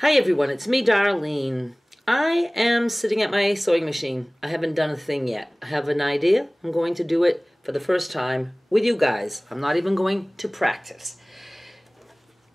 Hi everyone, it's me Darlene. I am sitting at my sewing machine. I haven't done a thing yet. I have an idea. I'm going to do it for the first time with you guys. I'm not even going to practice.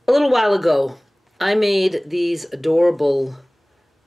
A little while ago, I made these adorable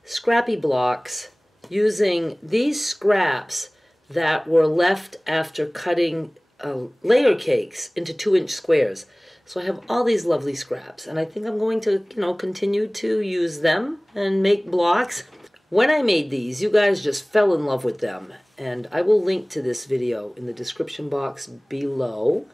scrappy blocks using these scraps that were left after cutting uh, layer cakes into two inch squares. So I have all these lovely scraps and I think I'm going to, you know, continue to use them and make blocks. When I made these, you guys just fell in love with them and I will link to this video in the description box below.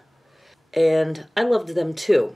And I loved them too.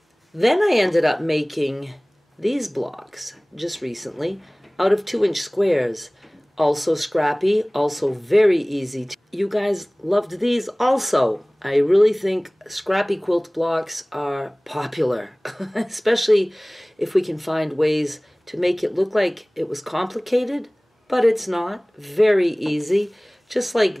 Then I ended up making these blocks just recently out of two inch squares. Also scrappy, also very easy. You guys loved these also. I really think scrappy quilt blocks are popular, especially if we can find ways to make it look like it was complicated, but it's not. Very easy. Just like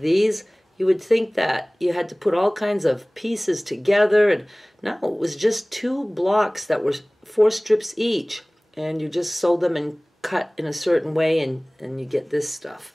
these, you would think that you had to put all kinds of pieces together, and no, it was just two blocks that were four strips each, and you just sew them and cut in a certain way, and, and you get this stuff.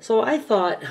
So I thought,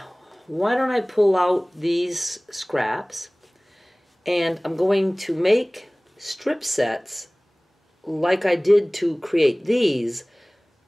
why don't I pull out these scraps and I'm going to make strip sets like I did to create these,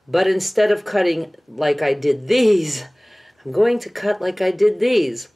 but instead of cutting like I did these, I'm going to cut like I did these.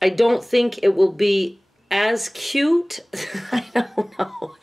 I don't think it will be as cute. I don't know.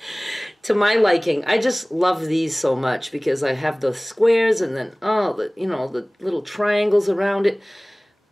To my liking, I just love these so much because I have the squares and then, oh, the, you know, the little triangles around it.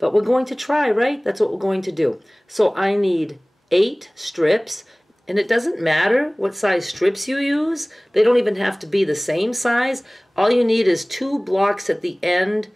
But we're going to try, right? That's what we're going to do. So I need eight strips, and it doesn't matter what size strips you use. They don't even have to be the same size. All you need is two blocks at the end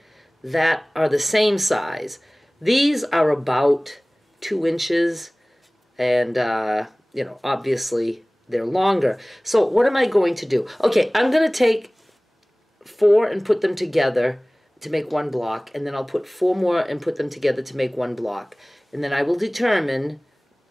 that are the same size. These are about two inches, and, uh, you know, obviously they're longer. So what am I going to do? Okay, I'm going to take four and put them together to make one block, and then I'll put four more and put them together to make one block. And then I will determine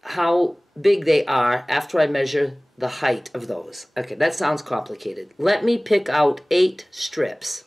how big they are after I measure the height of those. Okay, that sounds complicated. Let me pick out eight strips.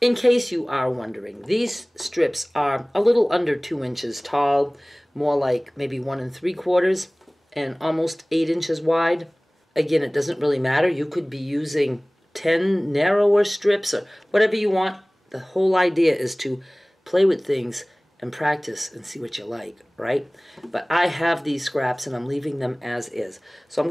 In case you are wondering, these strips are a little under two inches tall, more like maybe one and three quarters, and almost eight inches wide. Again, it doesn't really matter. You could be using 10 narrower strips or whatever you want the whole idea is to play with things and practice and see what you like, right? But I have these scraps and I'm leaving them as is. So I'm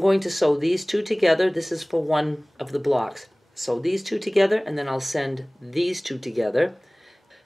going to sew these two together. This is for one of the blocks. Sew these two together and then I'll send these two together.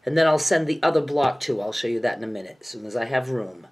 And then I'll send the other block too. I'll show you that in a minute as soon as I have room.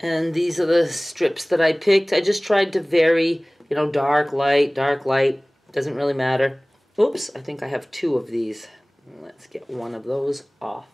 And these are the strips that I picked. I just tried to vary, you know, dark, light, dark, light. Doesn't really matter. Oops, I think I have two of these. Let's get one of those off.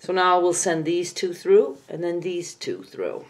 So now we'll send these two through and then these two through.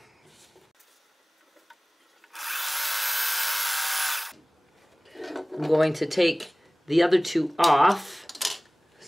I'm going to take the other two off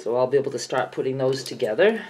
so I'll be able to start putting those together.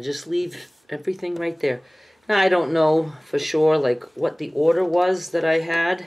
I just leave everything right there. Now, I don't know for sure like what the order was that I had,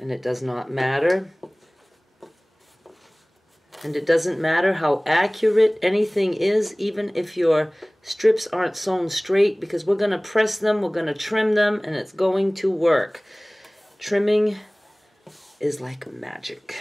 and it does not matter. And it doesn't matter how accurate anything is, even if your strips aren't sewn straight, because we're going to press them, we're going to trim them, and it's going to work. Trimming is like magic.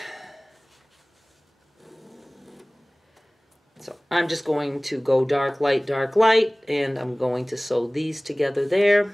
So I'm just going to go dark, light, dark, light, and I'm going to sew these together there.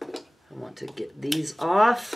I want to get these off.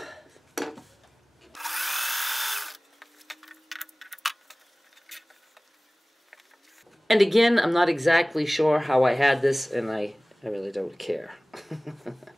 And again, I'm not exactly sure how I had this, and I, I really don't care.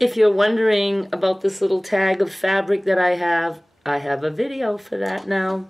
If you're wondering about this little tag of fabric that I have, I have a video for that now.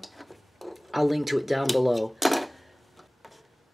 I'll link to it down below.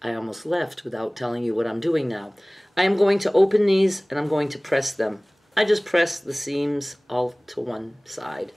I almost left without telling you what I'm doing now. I am going to open these and I'm going to press them. I just press the seams all to one side.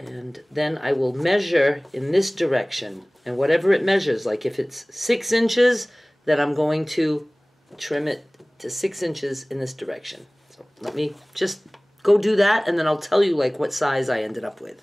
And then I will measure in this direction. And whatever it measures, like if it's six inches, then I'm going to trim it to six inches in this direction. So let me just go do that and then I'll tell you like what size I ended up with.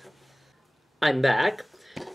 I'm back.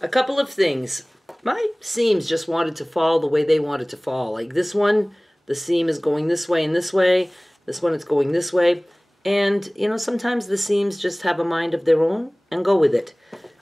A couple of things. My seams just wanted to fall the way they wanted to fall. Like this one, the seam is going this way and this way. This one, it's going this way. And, you know, sometimes the seams just have a mind of their own and go with it.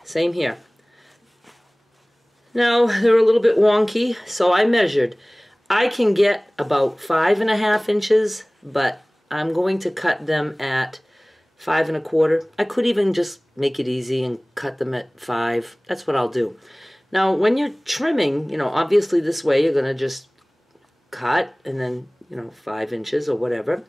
Same here. Now, they're a little bit wonky, so I measured. I can get about five and a half inches, but I'm going to cut them at five and a quarter. I could even just make it easy and cut them at five. That's what I'll do. Now, when you're trimming, you know, obviously this way you're going to just cut and then, you know, five inches or whatever.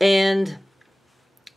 And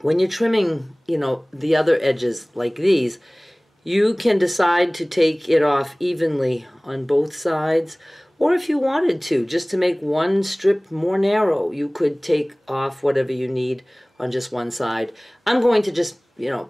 when you're trimming, you know, the other edges like these, you can decide to take it off evenly on both sides. Or if you wanted to, just to make one strip more narrow, you could take off whatever you need on just one side. I'm going to just, you know,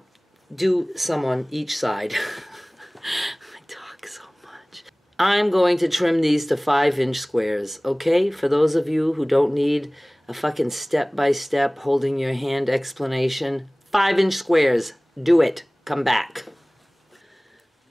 do some on each side. I talk so much. I'm going to trim these to five inch squares, okay? For those of you who don't need a fucking step by step holding your hand explanation, five inch squares, do it, come back.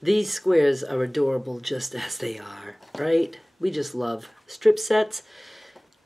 These squares are adorable just as they are, right? We just love strip sets.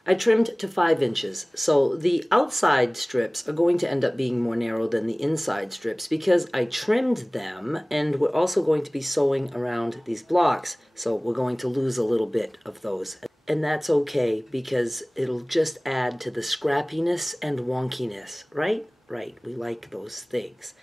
I trimmed to five inches. So the outside strips are going to end up being more narrow than the inside strips because I trimmed them and we're also going to be sewing around these blocks. So we're going to lose a little bit of those. And that's okay because it'll just add to the scrappiness and wonkiness, right? Right, we like those things.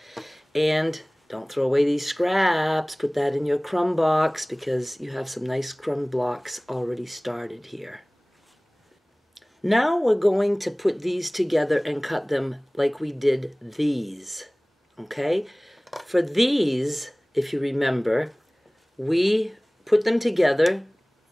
And don't throw away these scraps. Put that in your crumb box because you have some nice crumb blocks already started here. Now we're going to put these together and cut them like we did these, okay? For these, if you remember, we put them together,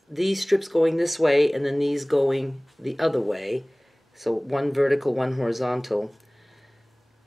these strips going this way and then these going the other way. So one vertical, one horizontal.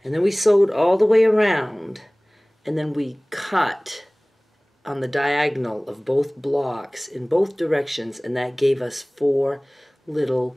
And then we sewed all the way around and then we cut on the diagonal of both blocks in both directions and that gave us four little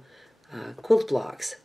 uh, quilt blocks.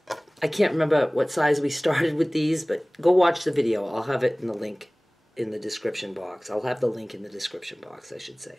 I can't remember what size we started with these, but go watch the video. I'll have it in the link in the description box. I'll have the link in the description box, I should say.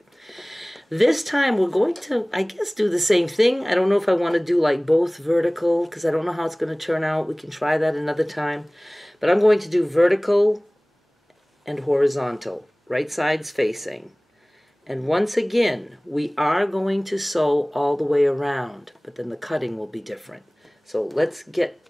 This time we're going to, I guess, do the same thing. I don't know if I want to do like both vertical because I don't know how it's going to turn out. We can try that another time. But I'm going to do vertical and horizontal, right sides facing. And once again, we are going to sew all the way around, but then the cutting will be different. So let's get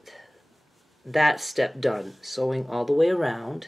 that step done, sewing all the way around.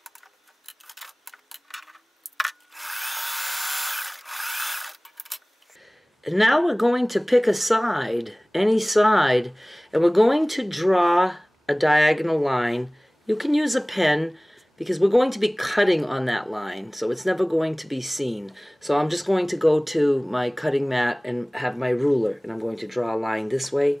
And now we're going to pick a side, any side, and we're going to draw a diagonal line. You can use a pen because we're going to be cutting on that line, so it's never going to be seen. So I'm just going to go to my cutting mat and have my ruler, and I'm going to draw a line this way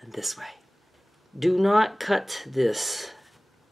and this way. Do not cut this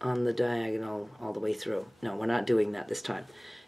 on the diagonal all the way through. No, we're not doing that this time.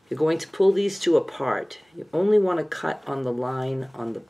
You're going to pull these two apart. You only want to cut on the line on the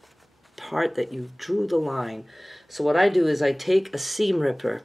part that you drew the line. So what I do is I take a seam ripper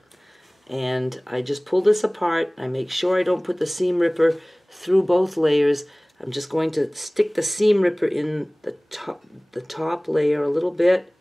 and I just pull this apart. I make sure I don't put the seam ripper through both layers. I'm just going to stick the seam ripper in the top, the top layer a little bit.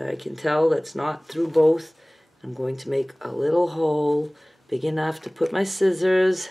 I can tell that's not through both. I'm going to make a little hole big enough to put my scissors.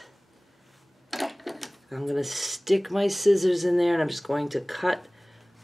I'm going to stick my scissors in there and I'm just going to cut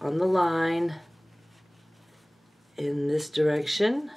on the line in this direction.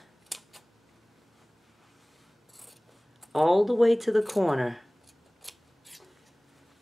all the way to the corner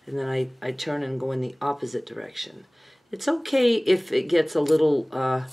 and then I, I turn and go in the opposite direction. It's okay if it gets a little, uh,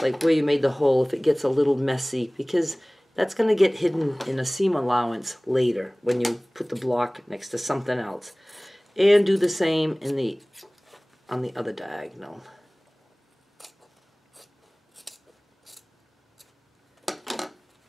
like where you made the hole, if it gets a little messy because That's going to get hidden in a seam allowance later when you put the block next to something else. And do the same in the on the other diagonal.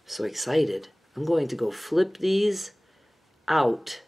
So excited. I'm going to go flip these out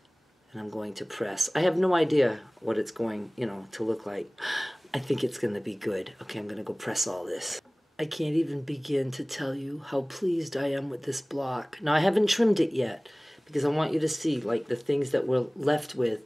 and I'm going to press. I have no idea what it's going, you know, to look like. I think it's going to be good. Okay, I'm going to go press all this. I can't even begin to tell you how pleased I am with this block. Now, I haven't trimmed it yet because I want you to see, like, the things that we're left with.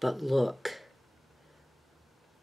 But look,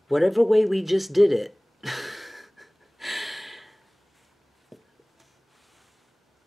whatever way we just did it,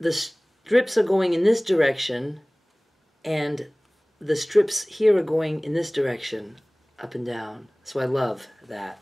the strips are going in this direction and the strips here are going in this direction, up and down. So I love that.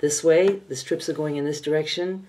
This way, the strips are going in this direction,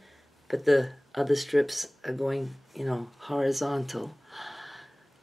but the other strips are going, you know, horizontal.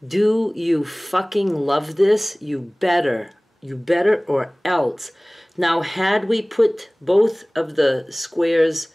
Do you fucking love this? You better. You better or else. Now, had we put both of the squares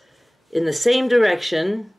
in the same direction,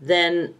then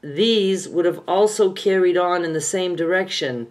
these would have also carried on in the same direction.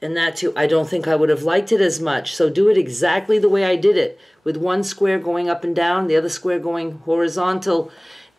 And that too, I don't think I would have liked it as much. So do it exactly the way I did it, with one square going up and down, the other square going horizontal.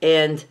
And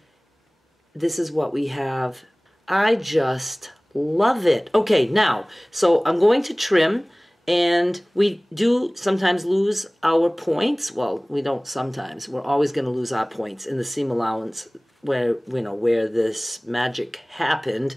this is what we have. I just love it. Okay, now, so I'm going to trim and we do sometimes lose our points. Well, we don't sometimes. We're always going to lose our points in the seam allowance where you know where this magic happened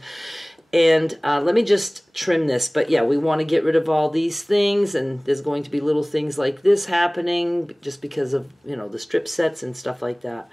and uh, let me just trim this but yeah we want to get rid of all these things and there's going to be little things like this happening just because of you know the strip sets and stuff like that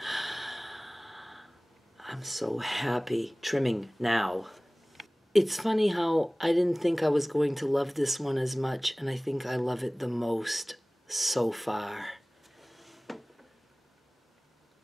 I'm so happy trimming now it's funny how I didn't think I was going to love this one as much and I think I love it the most so far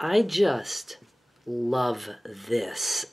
I just love this.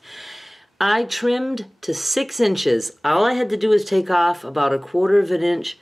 I trimmed to six inches. All I had to do was take off about a quarter of an inch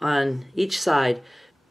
on each side.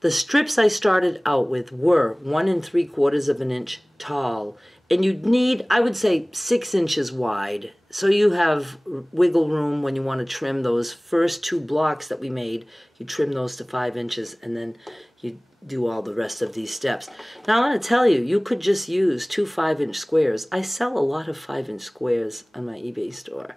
The strips I started out with were one and three quarters of an inch tall. And you'd need, I would say, six inches wide. So you have wiggle room when you want to trim those first two blocks that we made. You trim those to five inches and then you do all the rest of these steps. Now I want to tell you, you could just use two five inch squares. I sell a lot of five inch squares on my eBay store.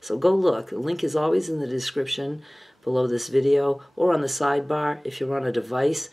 So go look. The link is always in the description below this video or on the sidebar if you're on a device.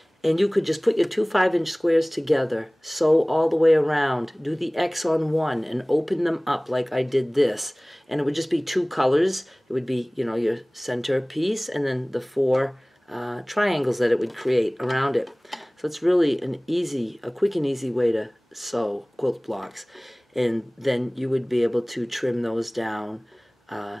And you could just put your two five inch squares together, sew all the way around, do the X on one and open them up like I did this. And it would just be two colors. It would be, you know, your center piece and then the four uh, triangles that it would create around it. So it's really an easy, a quick and easy way to sew quilt blocks. And then you would be able to trim those down uh,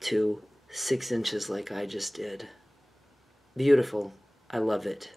to six inches like I just did. Beautiful. I love it.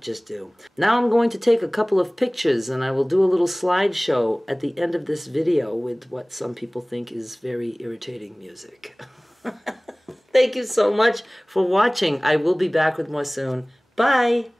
Just do. Now I'm going to take a couple of pictures and I will do a little slideshow at the end of this video with what some people think is very irritating music. Thank you so much for watching. I will be back with more soon. Bye.